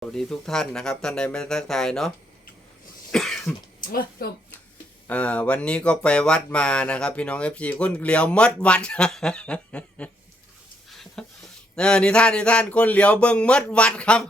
สวัสดีทุกท่านนะครับ ท่านใดไม่ได้ทักทายเนาะเอ้ยจบอ่าวันนี้ก็ไปวัดมานะครับ พี่น้องเอฟซีคนเหลียวมดวัด เออนิท่านนิท่านคนเหลียวเบิ้งมดวัดครับ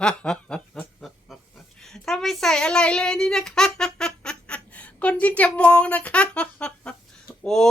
ถ้าไม่ใส่อะไรเลยนี่นะคะ คนที่จะมองนะคะ โอ้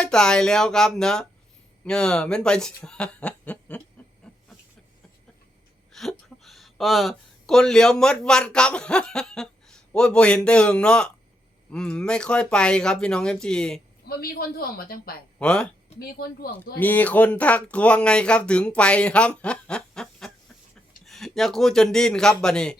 ยตายแล้วครับเนอะเออมันไป เออคนเหลียวมดวัดครับ โอ้ยพอเห็นแต่หึงเนาะอืมไม่ค่อยไปครับพี่น้องเอฟซีมันมีคนทวงมาจังไป ฮะมีคนทวงตัวมีคนทักทวงไงครับถึงไปครับ ยาคู่จนดิ้นครับบัดนี้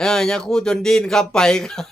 เออยาคู่จนดิ้นครับไปครับ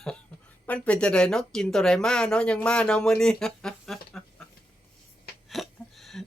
มันเป็นจะไดเนาะกินตัวใดมาเนาะยังมาเนาะมื้อนี้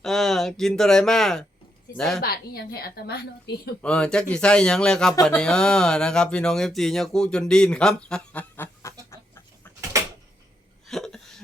เออ กินตัวใดมา สิใส่บาทอีหยังให้อาตมาเนาะติเออจักกี่ไส้หยังแล้วครับบัดนี้เออนะครับ พี่น้องเอฟซีเนี่ยกู้จนดิ้นครับ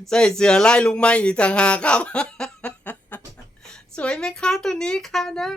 ใส่เสือไล่ลุงไม้อีกต่างหากครับ สวยไหมคะตัวนี้ค่ะนะ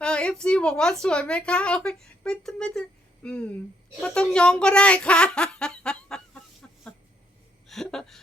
เออเอฟซีบอกว่าสวยไหมคะเอาไม่ไม่ไม่ไม่อืมไม่ต้องยองก็ได้ค่ะ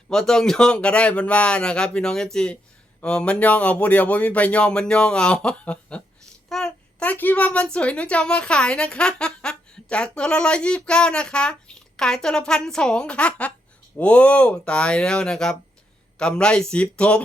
ไม่ต้องย่องก็ได้มันว่านะครับ พี่น้องเอฟซีเออมันย่องเอาผู้เดียวบ่มีไปย่องมันย่องเอา ถ้าถ้าคิดว่ามันสวยหนูจะเอามาขายนะคะ จากตัวละร้อยยี่สิบเก้านะคะ ขายตัวละพันสองค่ะ โว้ตายแล้วนะครับกำไรสิบทบ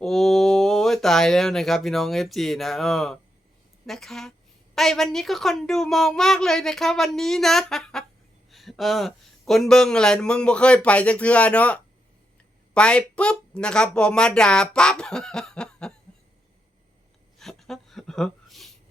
โอ้ยตายแล้วนะครับ พี่น้องเอฟจีนะเออนะคะ ไปวันนี้ก็คนดูมองมากเลยนะคะ วันนี้นะ เออคนเบิ้งอะไรมึงบ่เคยไปจักเทื่อเนาะ ไปปุ๊บนะครับออกมาด่าปั๊บ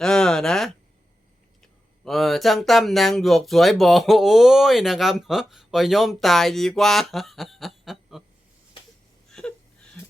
เออนะเออช่างตั้มนางหยวกสวยบอกโอ้ยนะครับปล่อยยอมตายดีกว่า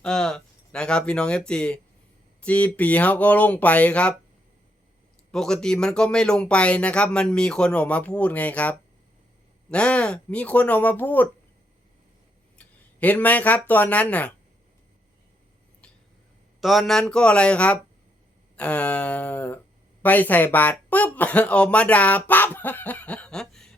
เออนะครับ พี่น้องเอฟจีจีปีเขาก็ลงไปครับ ปกติมันก็ไม่ลงไปนะครับ มันมีคนออกมาพูดไงครับ นะ มีคนออกมาพูด เห็นไหมครับ ตอนนั้นน่ะ ตอนนั้นก็อะไรครับไปใส่บาตรปุ๊บออกมาด่าปั๊บ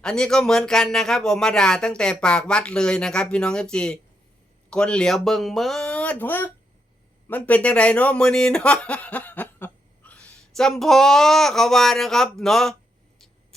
อันนี้ก็เหมือนกันนะครับ ออกมาด่าตั้งแต่ปากวัดเลยนะครับ พี่น้องเอฟซีคนเหลียวเบิงเมิดฮะมันเป็นจังไดเนาะมือนี้เนาะสัมพอเขาว่านะครับ เนาะ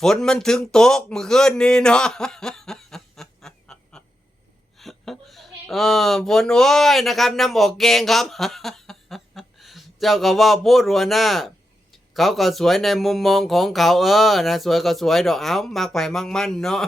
ฝนมันถึงตกเมื่อคืนนี้เนาะ เออฝนโอ้ยนะครับน้ำออกแกงครับ เจ้าก็ว่าพูดหัวหน้า เขาก็สวยในมุมมองของเขาเออนะสวยก็สวยดอกเอามากไปมากมั่นเนาะ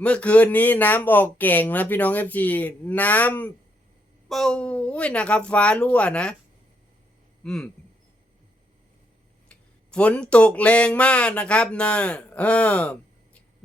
เมื่อคืนนี้น้ำออกแก่งนะพี่น้องเอฟซีน้ำเป้าอุ้ยนะครับ ฟ้ารั่วนะ อืมฝนตกแรงมากนะครับนะเออ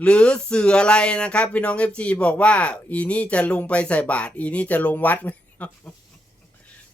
หรือเสืออะไรนะครับ พี่น้องเอฟซีบอกว่า อีนี่จะลงไปใส่บาตรอีนี่จะลงวัด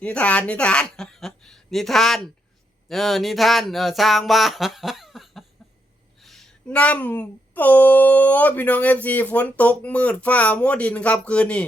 นิทานนิทาน นิทาน เออ นิทานเออสร้างบ้าน้ำโปพี่น้องเอฟซีฝนตกมืดฟ้ามัวดินครับ คืนนี่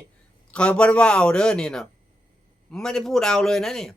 คอยบอกว่าเอาเด้อนี่นะไม่ได้พูดเอาเลยนะนี่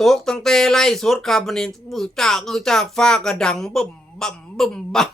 ตกตั้งแต่ไล่สดครับวันนี้มือจากมือจากฟ้ากระดังบึ้ม บัมบึมบัม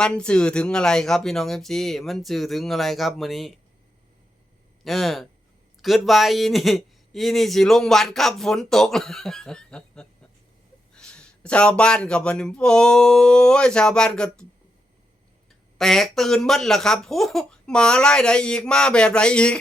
มันสื่อถึงอะไรครับพี่น้องเอฟซีมันสื่อถึงอะไรครับมื้อนี้ เออเกิดว่าอีนี่ อีนี่สิลงวัดครับฝนตก ชาวบ้านกับมันโอ้ยชาวบ้านก็ แตกตื่นมัดละครับโอ้มาไล่ใดอีกมาแบบไหนอีก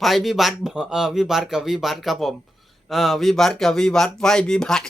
ภัยวิบัติเออวิบัติกับวิบัติครับผม ออวิบัติกับวิบัติไฟวิบัติ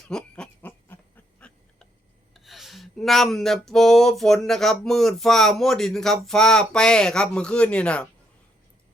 น้ำเนี่ยโปฝนนะครับ มืดฟ้ามัวดินครับ ฟ้าแป้ครับเมื่อคืนนี่นะ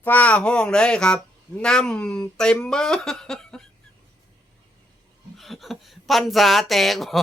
ฟ้าห้องเลยครับน้ำเต็มเบ้อพันษาแตกบ่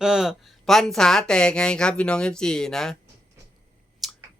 เออพันษาแตกไงครับพี่น้องเอฟซีนะ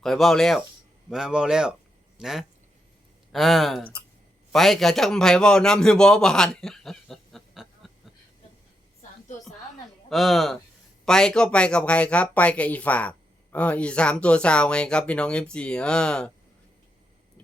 คอยเบ้าแล้ว มาเบ้าแล้ว นะอ่า ไปกับจักรไผ่เบ้าน้ำที่บ่บานสามตัวสาวนั่นแหละเออ ไปก็ไปกับใครครับ ไปกับอีฝากเอออีสามตัวสาวไงครับพี่น้องเอฟซีเออ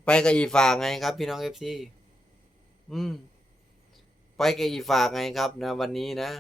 ไปกับอีฝากไงครับ พี่น้องเอฟซีอืมไปกับอีฝากไงครับนะ วันนี้นะ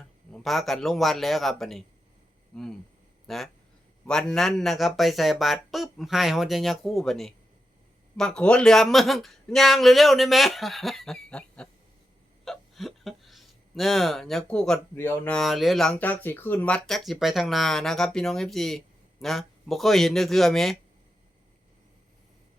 พากันลงวัดแล้วครับปันนี้อืม นะ วันนั้นนะครับ ไปใส่บาตรปุ๊บให้ฮอดยังยาคู่ปันนี้ มาโขนเหลือมึงย่างเร็วๆนี่แม่เนอะยาคู่ก็เดี๋ยวนาเลี้ยวหลังจักสิขึ้นวัดจักสิไปทางนานะครับ พี่น้องเอฟซีนะบ่เคยเห็นเทื่อๆไหม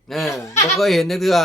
เนอะบ่เคยเห็นเทื่อ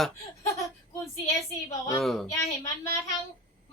คุณ CSC บอกว่าเอออย่าให้มันมาทาง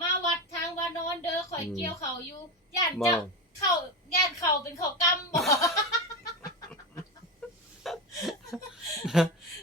มาวัดทางวานอนเด้อข่อยอืมเกี่ยวเขาอยู่ย่านๆบ่จะเข้าย่านเขาเป็นเขากำบอก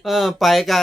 เออ ไปกะ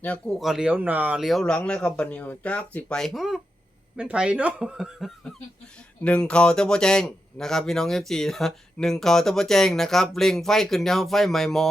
เนี่ยกูก็เลี้ยวหน้าเลี้ยวหลังแล้วครับบัดนี้จักสิไปฮึเป็นไผเนาะหนึ่งเขาแตะบ่แจ้งนะครับพี่น้อง FC นะหนึ่งเขาแตะบ่แจ้งนะครับเร่งไฟขึ้นยาวไฟใหม่มอ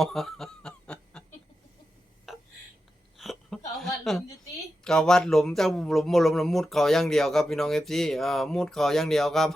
เขาวัดลุมอยู่ติก็วัดหลุมเจ้าหลุมบ่หลุมหลุมมุดเขาอย่างเดียวครับพี่น้อง FC เอ่อมุดเขาอย่างเดียวครับ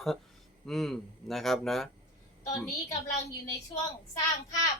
อืมนะครับนะ ตอนนี้กำลังอยู่ในช่วงสร้างภาพ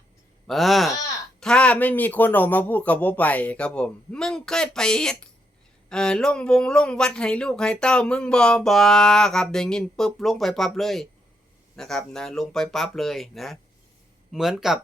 อ่าว่าถ้าไม่มีคนออกมาพูดกับโบไปครับผม มึงเคยไปเฮ็ดเอ่อลงวงลงวัดให้ลูกให้เต้า มึงบอบอครับได้ยินปุ๊บลงไปปั๊บเลยนะครับนะลงไปปั๊บเลยนะ เหมือนกับ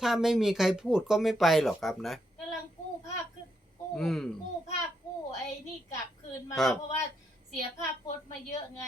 ถ้าไม่มีใครพูดก็ไม่ไปหรอกครับนะ กำลังกู้ภาพขึ้นกู้อืมกู้ภาพกู้ไอ้นี่กลับคืนมา ครับ เพราะว่าเสียภาพพจน์มาเยอะไง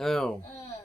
เออ เออ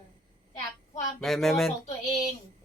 จากความแม่เป็นแม่ตัวแม่ ของตัวเองอืม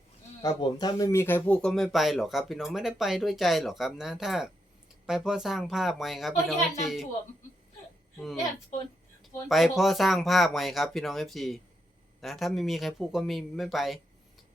ครับผมถ้าไม่มีใครพูดก็ไม่ไปหรอกครับพี่น้องไม่ได้ไปด้วยใจหรอกครับนะ ถ้า ไปเพราะสร้างภาพไงครับโอ้ยพี่น้องย่าเอนฟซีน้ำท่วมอืมย่านฝนฝนไปตกเพราะสร้างภาพไงครับ พี่น้องเอฟซีนะถ้าไม่มีใครพูดก็ไม่ไม่ไป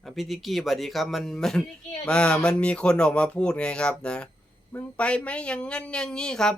อะพี่ติกกี้บัดดีครับมันมันพี่เกี้ยวมาจะมันมีคนออกมาพูดไงครับนะมึงไปไหมอย่างงั้นอย่างงี้ครับ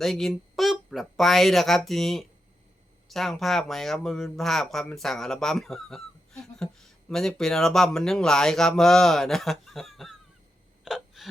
ได้ยินปุ๊บแล้วไปนะครับ ทีนี้ สร้างภาพไงครับ มันเป็นภาพครับมันสั่งอัลบั้ม มันจะเป็นอัลบั้มมันยังหลายครับเออนะ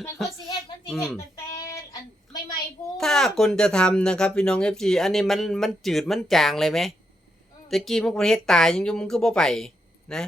มันคนสิเฮ็ดมันสิเฮ็ดอืม ตั้งแต่อันใหม่ๆพูดถ้าคนจะทำนะครับพี่น้องเอฟซีอันนี้มันมันจืดมันจางเลยไหม อืมตะกี้มึงประเทศตายยังอยู่มึงก็บ่ไปนะ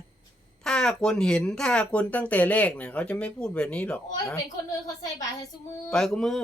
ถ้าคนเห็นถ้าคนตั้งแต่แรกเนี่ยเขาจะไม่พูดแบบนี้หรอกโอ้ยนะเป็นคนอื่นเขาใส่บาตรให้ซุมือไปก็มือ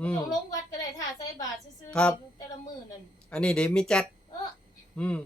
อืมลงลงวัดก็ได้ถ้าใส่บาตรซื่อๆครับ แต่ละมื้อนั่นอันนี้เดี๋ยวมีจัด เอออืม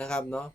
นะครับเนาะ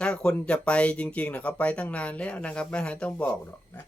ถ้าคนจะไปจริงๆนะเขาไปตั้งนานแล้วนะครับไม่หายต้องบอกหรอกนะ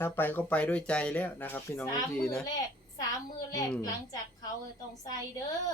ถ้าไปก็ไปด้วยใจแล้วนะครับ พี่น้องสามทีมื้อนะ แรกสามมื้อแรกอืม หลังจากเขาต้องใส่เด้อ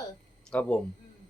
ครับผม อืม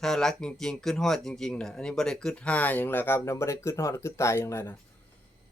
ถ้ารักจริงๆขึ้นฮอดจริงๆนะอันนี้บ่ได้ขึ้นห้าอย่างไรครับนะบ่ได้ขึ้นฮอดขึ้นตายอย่างไรนะ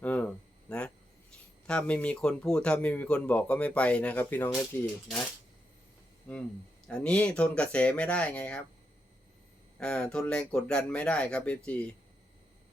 เออนะ ถ้าไม่มีคนพูด ถ้าไม่มีคนบอกก็ไม่ไปนะครับ พี่น้องเอฟซีนะ อืม อันนี้ทนกระแสไม่ได้ไงครับ อ่าทนแรงกดดันไม่ได้ครับเอฟซี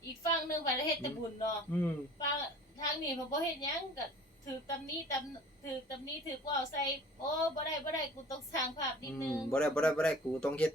อีกฝั่งหนึงไปแล้วเฮ็ดแต่บุญเนาะอืมฝั่งทางนี้เขาบ่เฮ็ดหยังก็ถือตำนี้ตำถือตำนี้ถือว่าใส่ โอ้บ่ได้บ่ได้กูต้องสร้างภาพนิดอืนึมงบ่ได้บ่ได้บ่ได้กูต้องเฮ็ด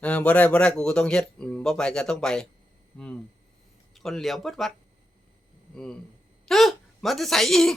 เออบ่ได้บ่ได้กูก็ต้องเฮ็ดอืมบ่ไปก็ต้องไป อืม คนเหลียวเบิดวัด อืมฮะมาจะใส่อีก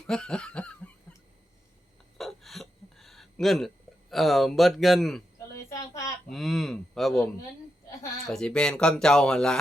เงิน เอ่อเบิดเงินก็เลยสร้างภาพอืมครับผมเงินก็สิแม่นก้อมเจ้าหั่นล่ะ